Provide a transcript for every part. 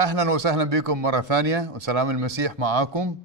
أهلا وسهلا بكم مرة ثانية. وسلام المسيح معاكم.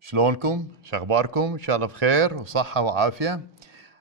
شلونكم؟ شخباركم؟ إن شاء الله بخير وصحة وعافية.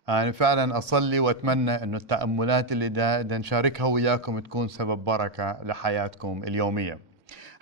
أنا فعلا أصلي وأتمنى انه التأملات اللي دا, دا نشاركها وياكم تكون سبب بركة لحياتكم اليومية.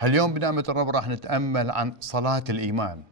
اليوم بنعمه الرب راح نتأمل عن صلاة الإيمان.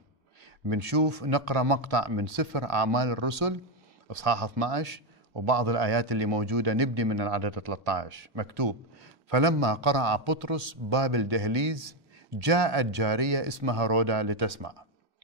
بنشوف نقرأ مقطع من سفر أعمال الرسل إصحاح 12 وبعض الآيات اللي موجودة نبدي من العدد 13 مكتوب فلما قرع بطرس باب الدهليز جاءت جارية اسمها رودا لتسمع.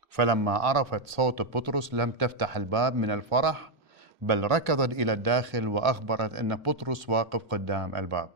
فلما عرفت صوت بطرس لم تفتح الباب من الفرح بل ركضت إلى الداخل وأخبرت أن بطرس واقف قدام الباب.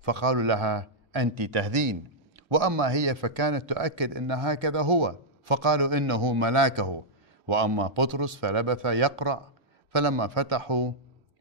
فقالوا لها أنت تهذين. وأما هي فكانت تؤكد أن هكذا هو. فقالوا إنه ملاكه. وأما بطرس فلبث يقرأ. فلما فتحوا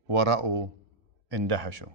ورأوا اندهشوا.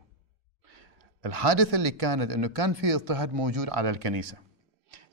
الحادثة اللي كانت أنه كان في اضطهاد موجود على الكنيسة.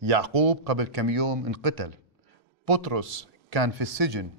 يعقوب قبل كم يوم انقتل. بطرس كان في السجن.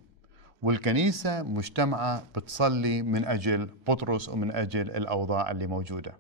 والكنيسة مجتمعة بتصلي من أجل بطرس ومن أجل الأوضاع اللي موجودة.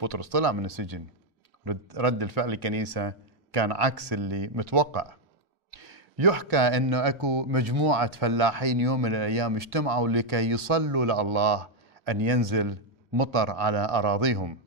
بطرس طلع من السجن. رد الفعل الكنيسة كان عكس اللي متوقع. يحكى أنه أكو مجموعة فلاحين يوم من الأيام اجتمعوا لكي يصلوا لله أن ينزل مطر على أراضيهم.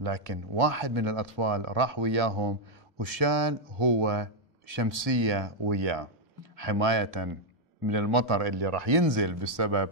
لكن واحد من الأطفال راح وياهم وشال هو شمسية وياه حماية من المطر اللي راح ينزل بسبب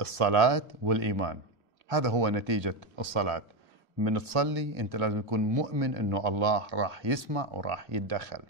الصلاة والإيمان. هذا هو نتيجة الصلاة. من تصلي أنت لازم تكون مؤمن أنه الله راح يسمع وراح يتدخل.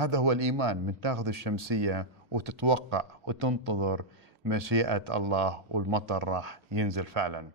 هذا هو الإيمان من تأخذ الشمسية وتتوقع وتنتظر مشيئة الله والمطر راح ينزل فعلاً.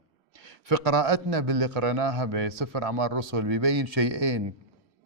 في قراءتنا باللي قرأناها بسفر أعمال الرسل بيبين شيئين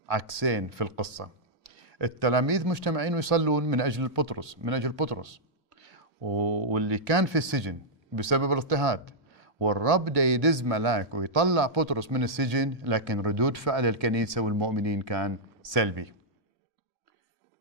عكسين في القصة. التلاميذ مجتمعين ويصلون من أجل بطرس من أجل بطرس. واللي كان في السجن بسبب الاضطهاد. والرب دا يدز ملاك ويطلع بطرس من السجن لكن ردود فعل الكنيسة والمؤمنين كان سلبي.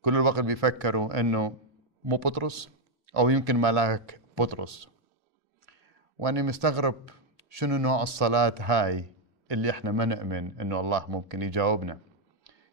كل الوقت بيفكروا إنه مو بطرس أو يمكن ملاك بطرس. وأنا مستغرب شنو نوع الصلاة هاي اللي إحنا ما نؤمن إنه الله ممكن يجاوبنا.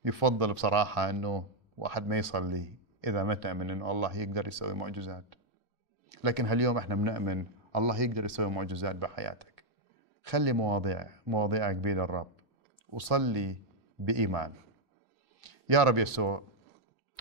يفضل بصراحة إنه واحد ما يصلي إذا ما تؤمن إنه الله يقدر يسوي معجزات. لكن هاليوم إحنا بنؤمن الله يقدر يسوي معجزات بحياتك. خلي مواضيع مواضيعك بين الرب وصلي بإيمان. يا رب يسوع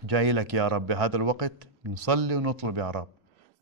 جاي لك يا رب بهذا الوقت نصلي ونطلب يا رب.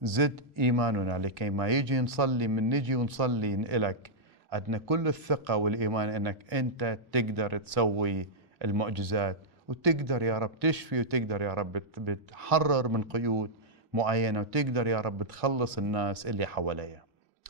زد إيماننا لكي ما يجي نصلي من نجي ونصلي إلك. عندنا كل الثقة والإيمان أنك أنت تقدر تسوي المعجزات وتقدر يا رب تشفي وتقدر يا رب بتحرر من قيود معينة وتقدر يا رب تخلص الناس اللي حواليها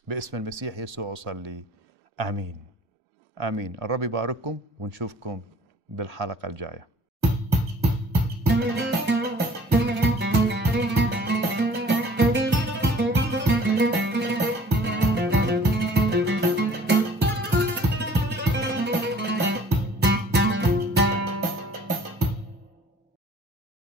باسم المسيح يسوع أصلي. آمين. آمين. الرب يبارككم ونشوفكم بالحلقة الجاية.